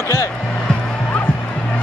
okay.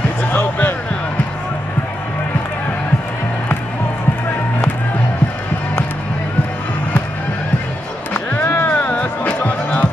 It's, it's okay. Yeah, that's what I'm talking about.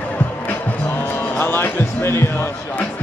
Oh, I like this video.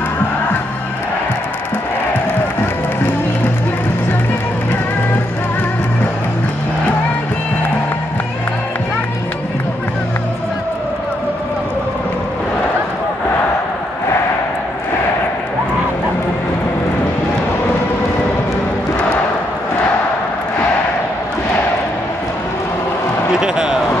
Yeah.